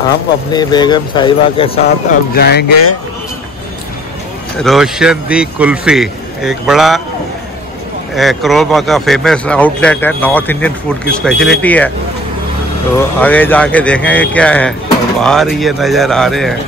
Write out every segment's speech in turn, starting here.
हम अपनी बेगम साहिबा के साथ अब जाएँगे रोशन दी कुल्फी, एक बड़ा करोलबाग का फ़ेमस आउटलेट है नॉर्थ इंडियन फ़ूड की स्पेशलिटी है। तो आगे जाके देखेंगे क्या है। और बाहर ये नज़र आ रहे हैं,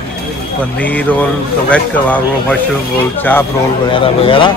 paneer roll veg kebab roll, mushroom roll, chaap roll वगैरह वगैरह।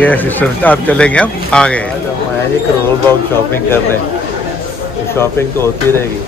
ये सिस्टम अब चलेंगे हम आगे। तो हम आए जी करोलबाग शॉपिंग कर रहे हैं। शॉपिंग तो होती रहेगी।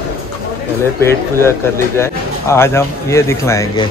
पहले पेट पूजा कर ली जाए। आज हम ये दिखलाएँगे।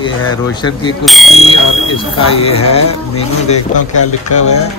ये है रोशन की कुर्सी और इसका ये है मेनू, देखता हूँ क्या लिखा हुआ है।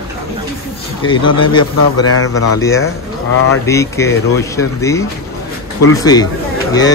कि इन्होंने भी अपना ब्रांड बना लिया है। आर डी के, रोशन दी कुल्फ़ी। ये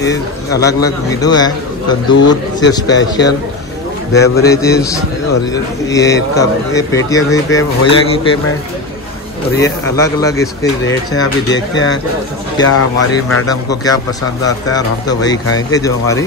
ये अलग अलग मेनू है। तंदूर से स्पेशल बेवरेजेस और ये इनका, ये पेटीएम ही पे, हो जाएगी पेमेंट और ये अलग अलग इसके रेट्स हैं। अभी देखते हैं क्या हमारी मैडम को क्या पसंद आता है और हम तो वही खाएँगे जो हमारी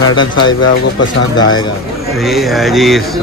मैडम साहिबा को पसंद आएगा। तो ये है जी इस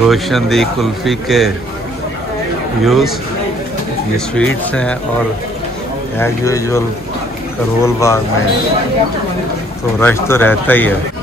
रोशन दी कुल्फ़ी के यूज़ ये स्वीट्स हैं और एज यूजल करोल बाग में तो रश तो रहता ही है।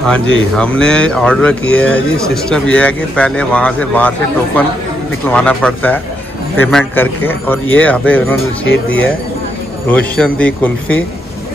हाँ जी, हमने ऑर्डर किया है जी। सिस्टम ये है कि पहले वहाँ से बाहर से टोकन निकलवाना पड़ता है। पेमेंट करके और ये हमें उन्होंने रसीद दी है। रोशन दी कुल्फ़ी।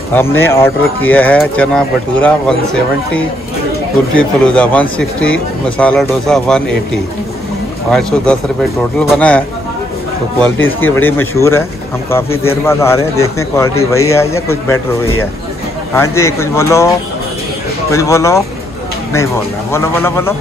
हमने ऑर्डर किया है चना भटूरा 170 कुल्फ़ी फलूदा 160 मसाला डोसा 180 पाँच सौ टोटल बना है। तो क्वालिटी इसकी बड़ी मशहूर है। हम काफ़ी देर बाद आ रहे हैं, देखते हैं क्वालिटी वही है या कुछ बेटर हुई है। हाँ जी, कुछ बोलो। कुछ बोलो। नहीं बोलना। बोलो बोलो बोलो।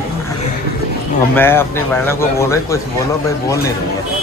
मैं अपनी मैडम को बोल रही कुछ बोलो, भाई बोल नहीं रही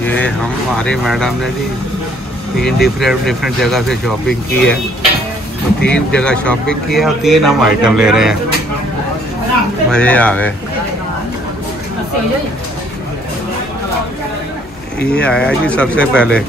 ये हम, हमारी मैडम ने जी तीन डिफरेंट डिफरेंट जगह से शॉपिंग की है। तो तीन जगह शॉपिंग की है और तीन हम आइटम ले रहे हैं। मज़े आ गए। ये आया जी सबसे पहले,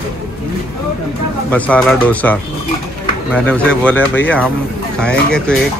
मसाला डोसा। मैंने उसे बोला, भैया, हम खाएँगे तो एक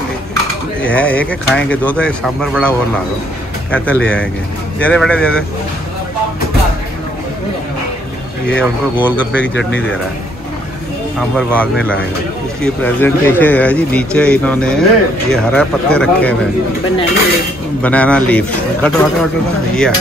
है एक है, खाएँगे, दो तो सांभर बड़ा और ला दो कहते ले आएँगे। दे दे बड़े दे दे। ये उनको गोलगप्पे की चटनी दे रहा है। सांभर बाद में लाएगा। इसकी प्रेजेंटेशन है जी नीचे इन्होंने ये हरा पत्ते रखे हुए बनाना लीफ कट वाटे वाटे ये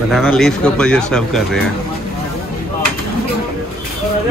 बनाना लीफ के ऊपर ये सर्व कर रहे हैं।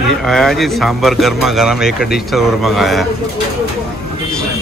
ये आया जी सांभर गर्मा गर्म एक डिश और मंगाया।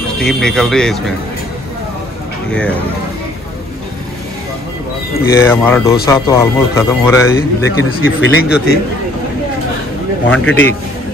स्टीम निकल रही है इसमें। ये है जी। ये हमारा डोसा तो ऑलमोस्ट ख़त्म हो रहा है जी लेकिन इसकी फिलिंग जो थी क्वांटिटी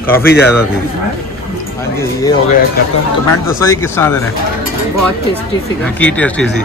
काफ़ी ज़्यादा थी। हाँ जी ये हो गया ख़त्म। कमेंट दसो जी किस तरह देने बहुत टेस्टी सी की टेस्टी सी?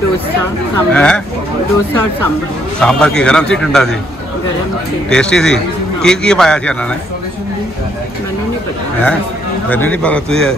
डोसा सांबर डोसा और सांबर सांबर की गरम सी ठंडा सी? टेस्टी सी। की की पाया थी उन्होंने है? मैंने नहीं पता तुझे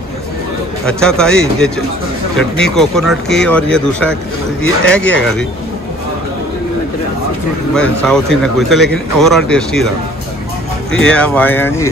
अच्छा था जी ये चटनी कोकोनट की और ये दूसरा ये एग ही है थी साउथ इंडियन कोई था लेकिन ओवरऑल टेस्टी था। ये अब आए हैं जी।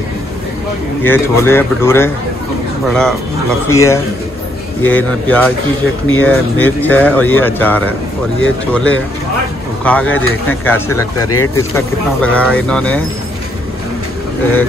ये छोले भटूरे बड़ा लफ़ी है। ये इन्होंने प्याज की चटनी है, मिर्च है, और ये अचार है। और ये छोले वो खा गए, देखते हैं कैसे लगता है। रेट इसका कितना लगा इन्होंने?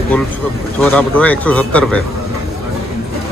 कुल छोला भटूरा एक सौ सत्तर रुपये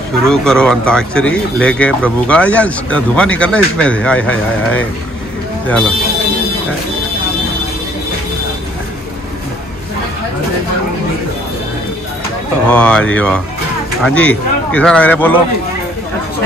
शुरू करो अंताक्षरी, लेके प्रभु का, या धुआँ निकल रहा है इसमें से? हाय हाय हाय हाय। चलो। वाह जी वाह। हाँ जी किसा लग रहा बोलो?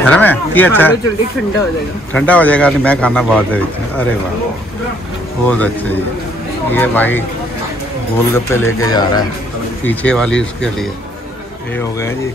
घर में? की अच्छा जल्दी ठंडा हो जाएगा। ठंडा हो जाएगा मैं खाना बाद अरे वाह बहुत अच्छा जी। ये भाई गोलगप्पे लेके जा रहा है पीछे वाली उसके लिए। ये हो गया जी।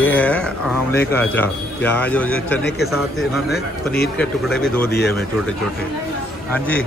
ये है आंवले का अचार। प्याज और चने के साथ इन्होंने पनीर के टुकड़े भी दो दिए हुए छोटे छोटे हाँ जी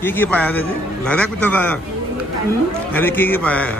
की की पाया थे जी? लग रहा है कुछ आया। अरे की की पाया है?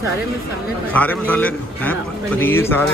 सारे मसाले सारे मसाले हैं? पनीर सारे।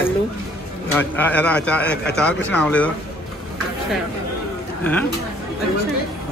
अचार अचार किस नाम ले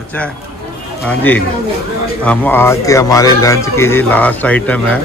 अच्छा। है? हाँ। जी। हम आज के हमारे लंच की जी लास्ट आइटम है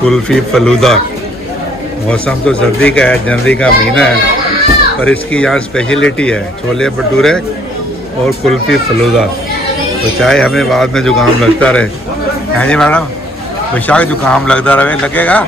कुल्फ़ी फलूदा। मौसम तो सर्दी का है जनवरी का महीना है पर इसकी यहाँ स्पेशलिटी है छोले भटूरे और कुल्फ़ी फलूदा। तो चाहे हमें बाद में जुकाम लगता रहे। हैं जी मैडम बेशक जुकाम लगता रहे लगेगा?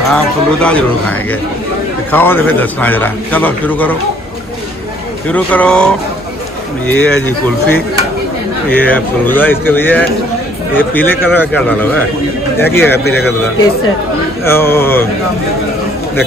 हाँ फलूदा ज़रूर खाएँगे। खाओ तो फिर दसना जरा। चलो शुरू करो। शुरू करो। ये है जी कुल्फी। ये है फलूदा। इसके भैया ये पीले कलर का क्या डाला हुआ है? क्या किया है पीले कलर का? केसर। ओ,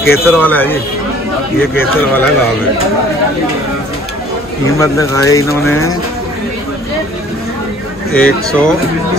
केसर वाला है जी। ये केसर वाला है लाल है। कीमत लगाई इन्होंने। एक सौ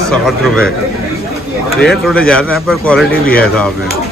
साठ रुपये रेट थोड़े ज़्यादा हैं पर क्वालिटी भी है साहब में।